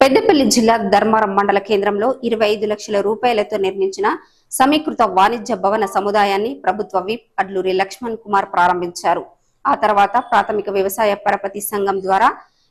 పెద్దపల్లి జిల్లా ధర్మారం మండల కేంద్రంలో ఇరవై ఐదు లక్షల రూపాయలతో నిర్మించిన సమీకృత వాణిజ్య భవన సముదాయాన్ని ప్రభుత్వ విప్ అడ్లూరి లక్ష్మణ్ కుమార్ ప్రారంభించారు. ఆ తర్వాత ప్రాథమిక వ్యవసాయ పరపతి సంఘం ద్వారా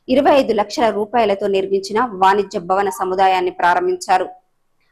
ఇరవై ఐదు లక్షల రూపాయలతో నిర్మించిన వాణిజ్య భవన సముదాయాన్ని ప్రారంభించారు.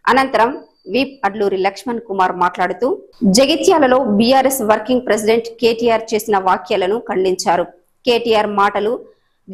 అనంతరం విప్ అడ్లూరి లక్ష్మణ్ కుమార్ మాట్లాడుతూ జగిత్యాలలో బీఆర్ఎస్ వర్కింగ్ ప్రెసిడెంట్ కేటీఆర్ చేసిన వ్యాఖ్యలను ఖండించారు. కేటీఆర్ మాటలు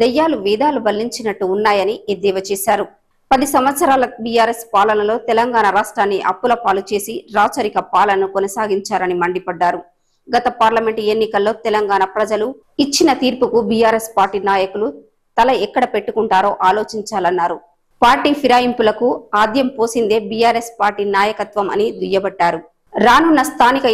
దెయ్యాలు వేదాలు బలించినట్టు ఉన్నాయని ఎద్దేవా చేశారు. పది సంవత్సరాల బీఆర్ఎస్ పాలనలో తెలంగాణ రాష్ట్రాన్ని అప్పుల పాలు చేసి రాచరిక పాలనను కొనసాగించారని మండిపడ్డారు. గత పార్లమెంటు ఎన్నికల్లో తెలంగాణ ప్రజలు ఇచ్చిన తీర్పుకు బీఆర్ఎస్ పార్టీ నాయకులు తల ఎక్కడ పెట్టుకుంటారో ఆలోచించాలన్నారు. పార్టీ ఫిరాయింపులకు ఆద్యం పోసిందే బీఆర్ఎస్ పార్టీ నాయకత్వం అని దుయ్యబట్టారు. రానున్న స్థానిక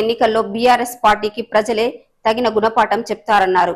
ఎన్నికల్లో బీఆర్ఎస్ పార్టీకి ప్రజలే తగిన గుణపాఠం చెప్తారన్నారు.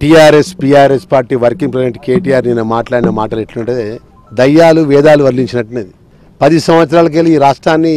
TRS BRS party working president KTR నిన్న మాట్లాడిన మాటలు ఎట్లుంటే దయ్యాలు వేదాలు వర్ణించినట్టునేది పది సంవత్సరాలకెళ్ళి ఈ రాష్ట్రాన్ని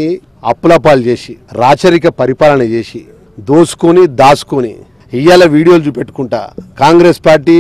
అప్పులపాలు చేసి రాచరిక పరిపాలన చేసి దోసుకొని దాచుకొని ఇయ్యాల వీడియోలు చూపెట్టుకుంటా. కాంగ్రెస్ పార్టీ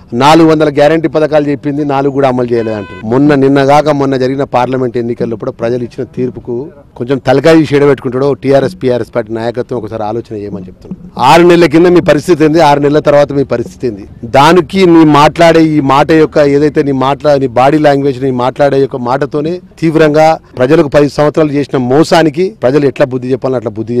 నాలుగు వందల గ్యారంటీ పథకాలు చెప్పింది నాలుగు కూడా అమలు చేయలేదంటారు మొన్న నిన్నగాక మొన్న జరిగిన పార్లమెంట్ ఎన్నికల్లో కూడా ప్రజలు ఇచ్చిన తీర్పుకు కొంచెం తలకాయి పెట్టుకుంటాడో టీఆర్ఎస్ పీఆర్ఎస్ పార్టీ నాయకత్వం ఒకసారి ఆలోచన చేయమని చెప్తున్నాను ఆరు నెలల కింద మీ పరిస్థితి ఏంది? ఆరు నెలల తర్వాత మీ పరిస్థితి ఏంది? దానికి నీ మాట్లాడే ఈ మాట యొక్క ఏదైతే నీ మాట్లా నీ బాడీ లాంగ్వేజ్ నీ మాట్లాడే యొక్క మాటతోనే తీవ్రంగా ప్రజలకు పది సంవత్సరాలు చేసిన మోసానికి ప్రజలు ఎట్లా బుద్ధి చెప్పాలని అట్లా బుద్ధి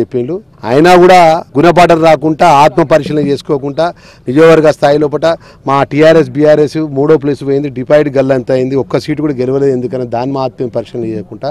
చెప్పిండు అయినా కూడా గుణపాఠం రాకుండా ఆత్మ పరిశీలన చేసుకోకుండా నియోజకవర్గ స్థాయి లోపల మా టీఆర్ఎస్ బీఆర్ఎస్ మూడో ప్లేస్ పోయింది డిపైడ్ గల్లంత అయింది ఒక్క సీటు కూడా గెలవలేదు ఎందుకని దాన్ని మాత్రం పరిశీలన చేయకుండా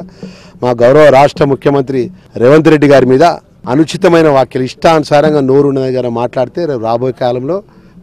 మా గౌరవ రాష్ట్ర ముఖ్యమంత్రి రేవంత్ రెడ్డి గారి మీద అనుచితమైన వాక్యాలు ఇష్టానుసారంగా నోరున్నది గారు మాట్లాడితే రేపు రాబోయే కాలంలో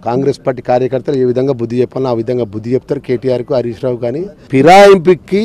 కాంగ్రెస్ పార్టీ కార్యకర్తలు ఏ విధంగా బుద్ధి చెప్పాలో ఆ విధంగా బుద్ధి చెప్తారు. కేటీఆర్కు హరీష్ రావు కానీ ఫిరాయింపుకి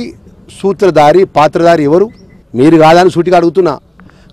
సూత్రధారి పాత్రధారి ఎవరు? మీరు కాదని సూటిగా అడుగుతున్నా.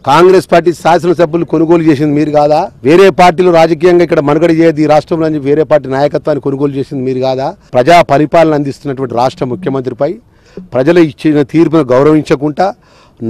కాంగ్రెస్ పార్టీ శాసనసభ్యులు కొనుగోలు చేసింది మీరు కాదా? వేరే పార్టీలు రాజకీయంగా ఇక్కడ మనుగడ చేయదు ఈ రాష్ట్రంలో అని వేరే పార్టీ నాయకత్వాన్ని కొనుగోలు చేసింది మీరు కాదా? ప్రజా పరిపాలన అందిస్తున్నటువంటి రాష్ట్ర ముఖ్యమంత్రిపై ప్రజలు ఇచ్చిన తీర్పును గౌరవించకుండా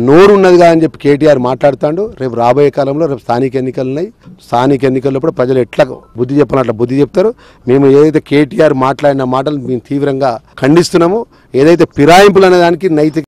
నోరున్నదిగా అని చెప్పి కేటీఆర్ మాట్లాడుతాడు. రేపు రాబోయే కాలంలో రేపు స్థానిక ఎన్నికలు ఉన్నాయి స్థానిక ఎన్నికల్లో కూడా ప్రజలు ఎట్లా బుద్ధి చెప్పినట్లు బుద్ధి చెప్తారు. మేము ఏదైతే కేటీఆర్ మాట్లాడిన మాటలు మేము తీవ్రంగా ఖండిస్తున్నామో ఏదైతే ఫిరాయింపులు అనే దానికి నైతిక